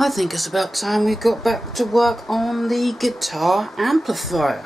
I think it's about time we got back to work on the guitar amplifier.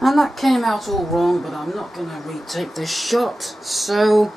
And that came out all wrong, but I'm not going to retake this shot. So,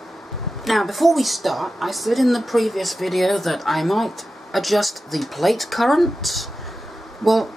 now before we start, I said in the previous video that I might adjust the plate current. Well,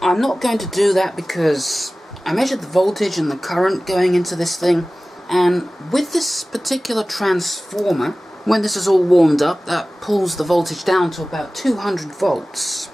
I'm not going to do that because I measured the voltage and the current going into this thing, and with this particular transformer, when this is all warmed up, that pulls the voltage down to about 200 volts.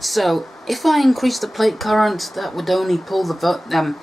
So, if I increase the plate current, that would only pull the vo um,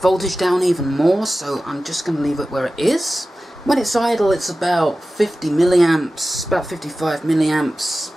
voltage down even more, so I'm just going to leave it where it is. When it's idle, it's about 50 milliamps, about 55 milliamps.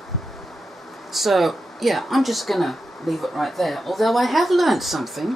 So, yeah, I'm just going to leave it right there. Although I have learned something,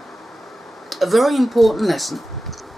a very important lesson.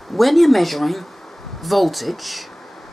When you're measuring voltage,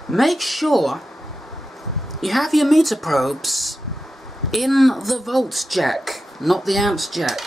make sure you have your meter probes in the volts jack, not the amps jack.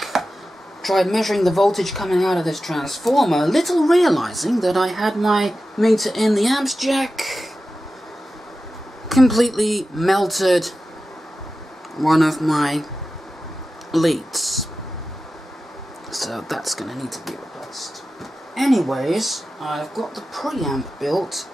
Tried measuring the voltage coming out of this transformer, little realizing that I had my meter in the amps jack. Completely melted one of my leads. So that's going to need to be replaced. Anyways, I've got the preamp built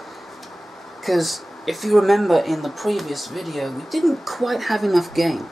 because if you remember in the previous video, we didn't quite have enough gain.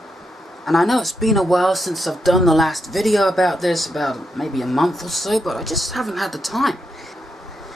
And I know it's been a while since I've done the last video about this, about maybe a month or so, but I just haven't had the time.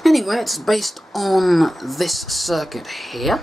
Anyway, it's based on this circuit here.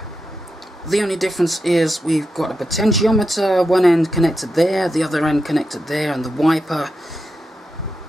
The only difference is we've got a potentiometer, one end connected there, the other end connected there, and the wiper,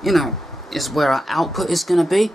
you know, is where our output is going to be.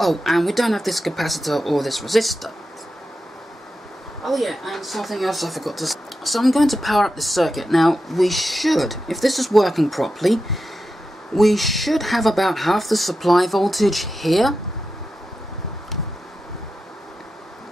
Oh, and we don't have this capacitor or this resistor. Oh yeah, and something else I forgot to say. So I'm going to power up this circuit. Now, we should, if this is working properly, we should have about half the supply voltage here.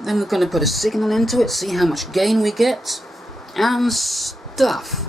Then we're going to put a signal into it, see how much gain we get, and stuff.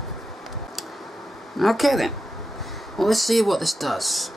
Okay then. Well, let's see what this does.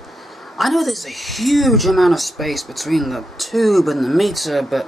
I know there's a huge amount of space between the tube and the meter, but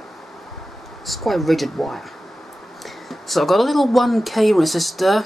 it's quite rigid wire. So I've got a little 1k resistor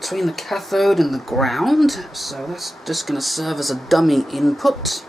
between the cathode and the ground, so that's just going to serve as a dummy input.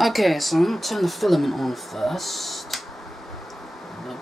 Okay, so I'm going to turn the filament on first.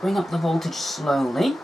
Bring up the voltage slowly,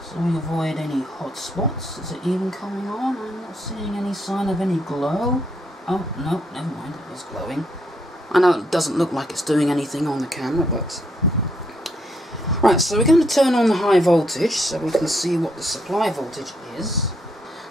so we avoid any hot spots. Is it even coming on? I'm not seeing any sign of any glow. Oh, no, never mind, it is glowing. I know it doesn't look like it's doing anything on the camera, but... Right, so we're going to turn on the high voltage so we can see what the supply voltage is.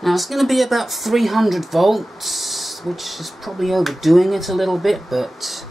Now it's going to be about 300 volts, which is probably overdoing it a little bit, but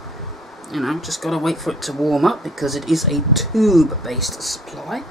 you know, just got to wait for it to warm up because it is a tube-based supply.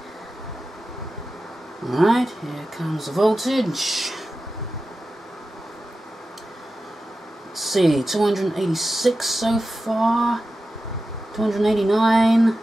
Alright, here comes the voltage. Let's see, 286 so far. 289.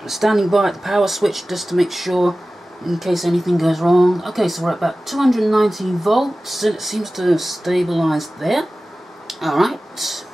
I'm standing by at the power switch just to make sure in case anything goes wrong. Okay, so we're at about 290 volts and it seems to have stabilized there. Alright.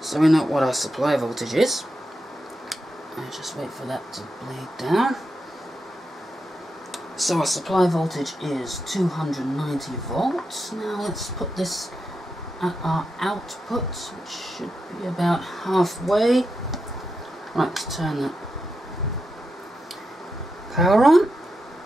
So we know what our supply voltage is. I just wait for that to bleed down. So our supply voltage is 290 volts. Now let's put this at our output, which should be about halfway. Right, let's turn that power on.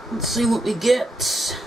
Let's see what we get.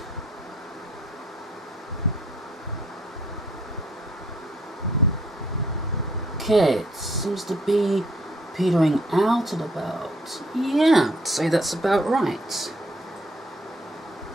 Okay, it seems to be petering out at about, yeah, I'd say that's about right.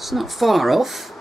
It's not far off.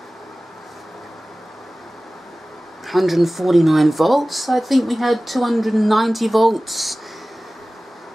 149 volts. I think we had 290 volts.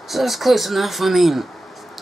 So that's close enough. I mean,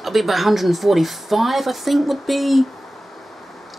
I'll be about 145, I think, would be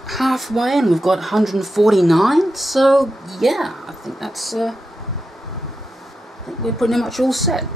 halfway, and we've got 149. So, yeah, I think that's, uh, I think we're pretty much all set.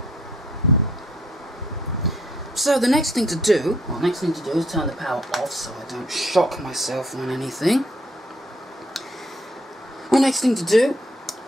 So the next thing to do, well, next thing to do is turn the power off so I don't shock myself on anything. The next thing to do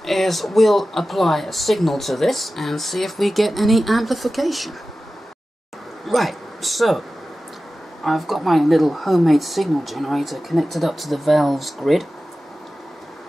is we'll apply a signal to this and see if we get any amplification. Right, so I've got my little homemade signal generator connected up to the valve's grid.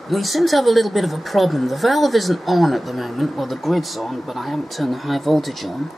We seem to have a little bit of a problem. The valve isn't on at the moment, well the grid's on, but I haven't turned the high voltage on.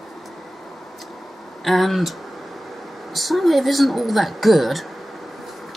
And sine wave isn't all that good,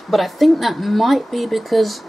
but I think that might be because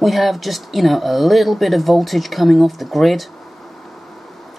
we have just, you know, a little bit of voltage coming off the grid.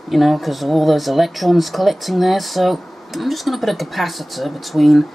You know, because of all those electrons collecting there, so I'm just going to put a capacitor between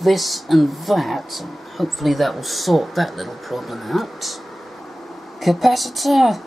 this and that, and hopefully that will sort that little problem out. Capacitor!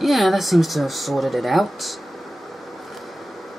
Yeah, that seems to have sorted it out.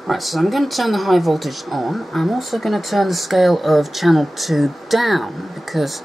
Right, so I'm going to turn the high voltage on. I'm also going to turn the scale of channel 2 down, because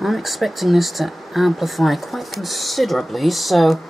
I'm expecting this to amplify quite considerably, so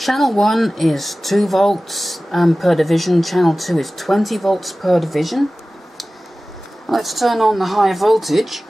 Channel 1 is 2 volts um, per division, channel 2 is 20 volts per division. Let's turn on the high voltage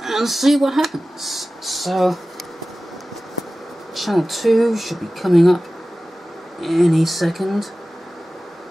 and see what happens. So, channel 2 should be coming up any second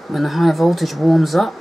when the high voltage warms up.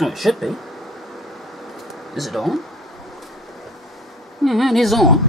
Oh, it should be. Is it on? Yeah, it is on.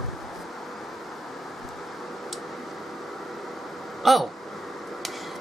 Oh,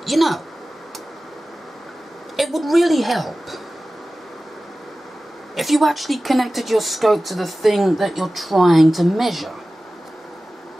you know, it would really help if you actually connected your scope to the thing that you're trying to measure.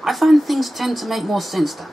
I find things tend to make more sense that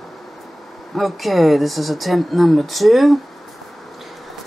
Okay, this is attempt number two.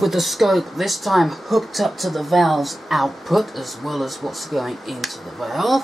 With the scope this time hooked up to the valve's output as well as what's going into the valve.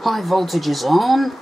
High voltage is on.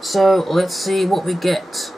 So let's see what we get.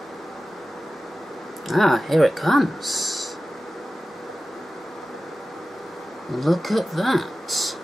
Ah, here it comes. Look at that.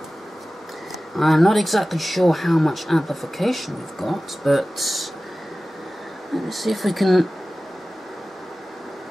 I'm not exactly sure how much amplification we've got, but let me see if we can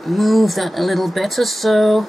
move that a little better. So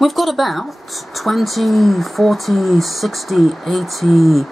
we've got about 20, 40, 60, 80,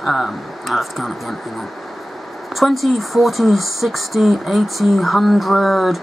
um, I have to count again, hang on. 20, 40, 60, 80, 100,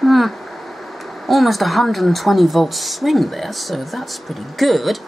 hmm, almost 120 volts swing there, so that's pretty good.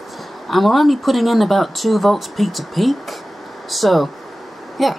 And we're only putting in about 2 volts peak to peak, so, yeah.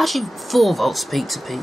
Actually, 4 volts peak to peak.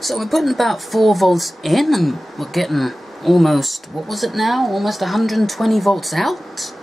So we're putting about 4 volts in, and we're getting almost, what was it now? Almost 120 volts out?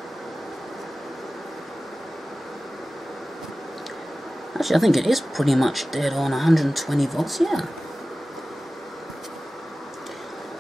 Actually, I think it is pretty much dead on 120 volts, yeah.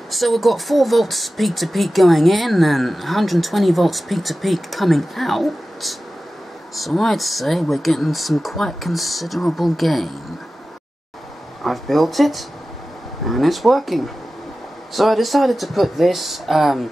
So we've got 4 volts peak to peak going in and 120 volts peak to peak coming out. So I'd say we're getting some quite considerable gain. I've built it and it's working. So I decided to put this um,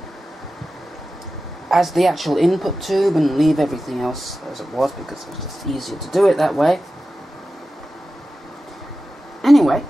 as the actual input tube and leave everything else as it was because it was just easier to do it that way. Anyway,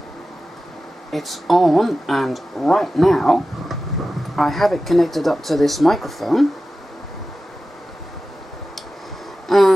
it's on, and right now I have it connected up to this microphone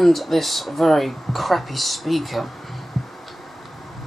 this very crappy speaker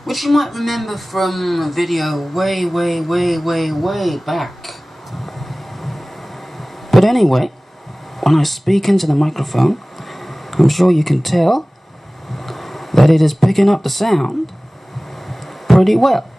which you might remember from a video way, way, way, way, way back. But anyway, when I speak into the microphone, I'm sure you can tell that it is picking up the sound pretty well.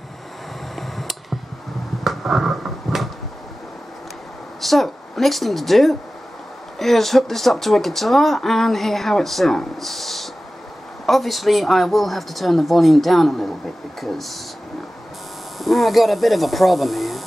So, next thing to do is hook this up to a guitar and hear how it sounds. Obviously, I will have to turn the volume down a little bit because you know, I got a bit of a problem here.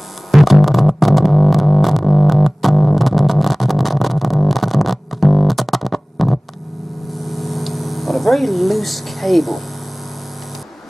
Got a very loose cable.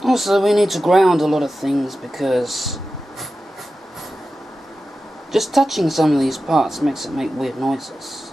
Also, we need to ground a lot of things because just touching some of these parts makes it make weird noises.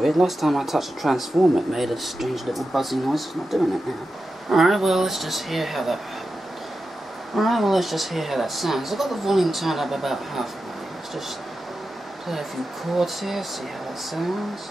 Weird. Last time I touched a transformer, it made a strange little buzzing noise. It's not doing it now. Alright, well, let's just hear how that... Alright, well, let's just hear how that sounds. I've got the volume turned up about halfway. Let's just play a few chords here, see how that sounds.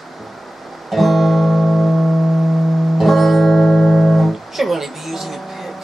Should really be using a pick.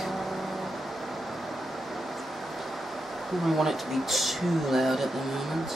I don't want it to be too loud at the moment.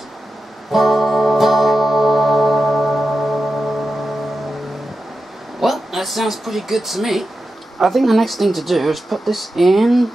Sounds pretty good to me. I think the next thing to do is put this in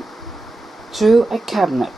to a cabinet.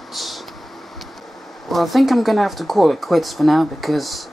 Well, I think I'm going to have to call it quits for now because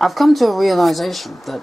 I've come to a realization that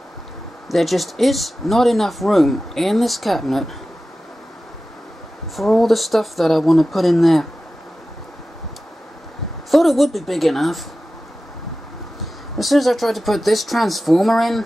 there just is not enough room in this cabinet for all the stuff that I want to put in there. Thought it would be big enough. As soon as I tried to put this transformer in,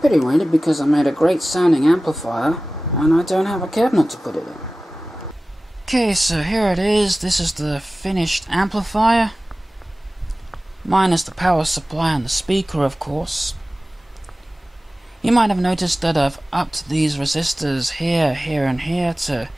pretty weirded because I made a great sounding amplifier and I don't have a cabinet to put it in. Okay, so here it is. This is the finished amplifier. Minus the power supply and the speaker, of course. You might have noticed that I've upped these resistors here, here, and here to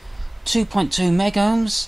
2.2 megohms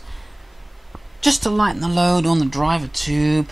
just to lighten the load on the driver tube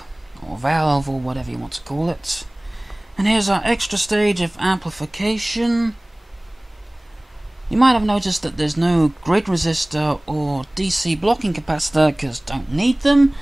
or valve or whatever you want to call it. And here's our extra stage of amplification. You might have noticed that there's no grid resistor or DC blocking capacitor because don't need them.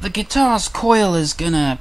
The guitar's coil is gonna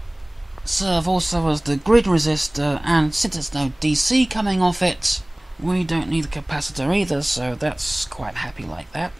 serve also as the grid resistor and since there's no DC coming off it, we don't need the capacitor either so that's quite happy like that.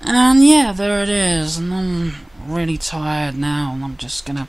And yeah, there it is and I'm really tired now and I'm just gonna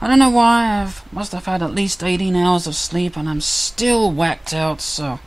I don't know why, I must have had at least 18 hours of sleep and I'm still whacked out, so